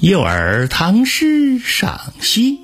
幼儿唐诗赏析，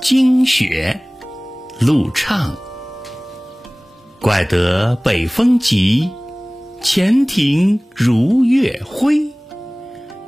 经雪，陆畅。怪得北风急，前庭如月辉。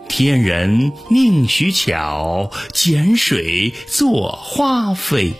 天人宁许巧，剪水作花飞。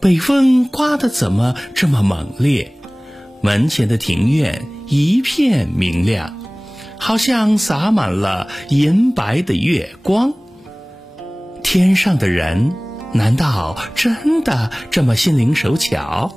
北风刮得怎么这么猛烈？门前的庭院一片明亮。好像洒满了银白的月光。天上的人难道真的这么心灵手巧，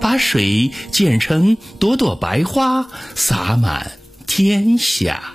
把水剪成朵朵白花，洒满天下？